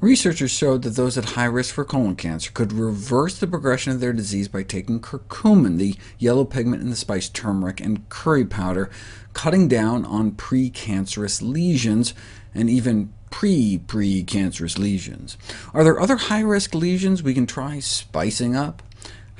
Researchers showed that those at high risk for colon cancer could reverse the progression of their disease by taking curcumin, the yellow pigment in the spice turmeric, and curry powder, cutting down on precancerous lesions, and even pre-precancerous lesions. Are there other high-risk lesions we can try spicing up?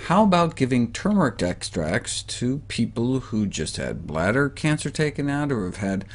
How about giving turmeric extracts to people who just had bladder cancer taken out, or have had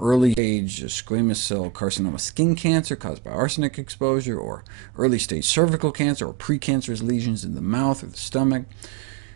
early-stage squamous cell carcinoma skin cancer caused by arsenic exposure, or early-stage cervical cancer, or precancerous lesions in the mouth or the stomach?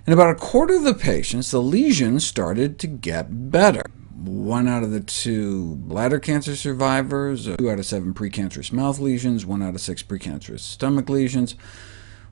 In about a quarter of the patients, the lesions started to get better. One out of the two bladder cancer survivors, uh, two out of seven precancerous mouth lesions, one out of six precancerous stomach lesions,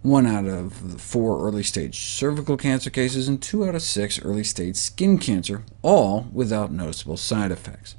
one out of four early-stage cervical cancer cases, and two out of six early-stage skin cancer, all without noticeable side effects.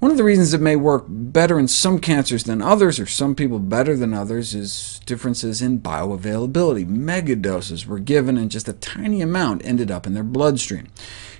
One of the reasons it may work better in some cancers than others, or some people better than others, is differences in bioavailability. Megadoses were given, and just a tiny amount ended up in their bloodstream.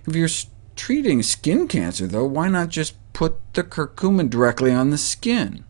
If you're treating skin cancer, though, why not just put the curcumin directly on the skin?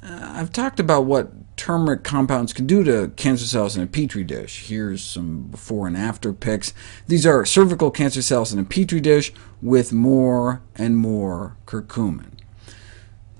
Uh, I've talked about what turmeric compounds can do to cancer cells in a petri dish. Here's some before and after pics. These are cervical cancer cells in a petri dish with more and more curcumin.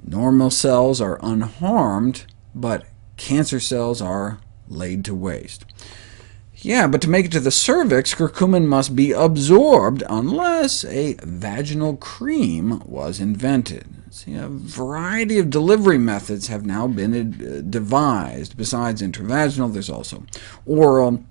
Normal cells are unharmed, but cancer cells are laid to waste. Yeah, but to make it to the cervix, curcumin must be absorbed unless a vaginal cream was invented. See, a variety of delivery methods have now been uh, devised. Besides intravaginal, there's also oral,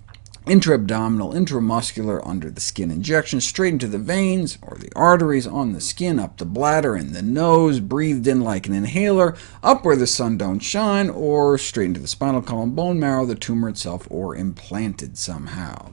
intra-abdominal, intramuscular, under the skin injection, straight into the veins or the arteries, on the skin, up the bladder and the nose, breathed in like an inhaler, up where the sun don't shine, or straight into the spinal column, bone marrow, the tumor itself, or implanted somehow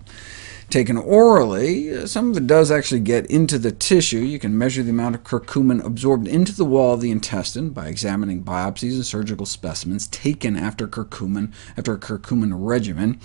taken orally, some of it does actually get into the tissue. You can measure the amount of curcumin absorbed into the wall of the intestine by examining biopsies and surgical specimens taken after curcumin, after a curcumin regimen.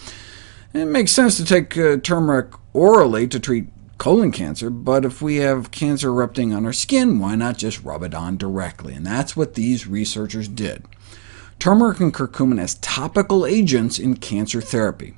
It makes sense to take uh, turmeric orally to treat colon cancer, but if we have cancer erupting on our skin, why not just rub it on directly? And that's what these researchers did. Turmeric and curcumin as topical agents in cancer therapy.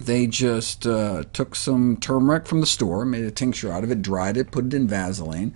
They just uh, took some turmeric from the store, made a tincture out of it, dried it, put it in Vaseline,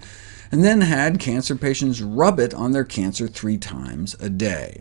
and then had cancer patients rub it on their cancer three times a day.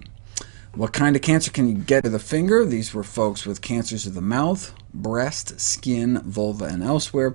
What kind of cancer can you get with a finger? These were folks with cancers of the mouth, breast, skin, vulva, and elsewhere.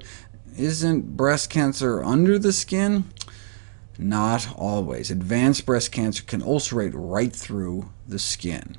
Isn't breast cancer under the skin? Not always. Advanced breast cancer can ulcerate right through the skin.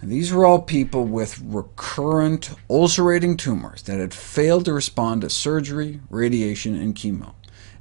And these were all people with recurrent ulcerating tumors that had failed to respond to surgery, radiation, and chemo.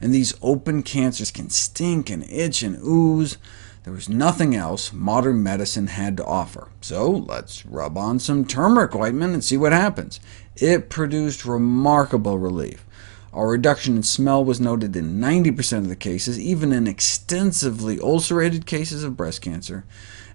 And these open cancers can stink and itch and ooze. There was nothing else modern medicine had to offer. So let's rub on some turmeric ointment and see what happens. It produced remarkable relief. A reduction in smell was noted in 90% of the cases, even in extensively ulcerated cases of breast cancer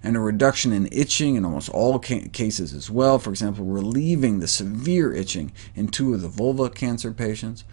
and a reduction in itching in almost all ca cases as well, for example, relieving the severe itching in two of the vulva cancer patients.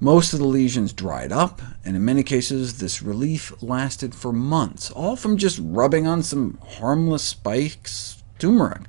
Most of the lesions dried up, and in many cases this relief lasted for months, all from just rubbing on some harmless spikes turmeric,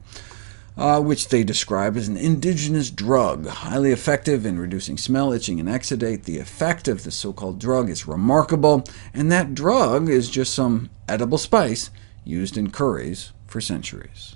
uh, which they describe as an indigenous drug, highly effective in reducing smell, itching, and exudate. The effect of this so-called drug is remarkable, and that drug is just some edible spice used in curries for centuries.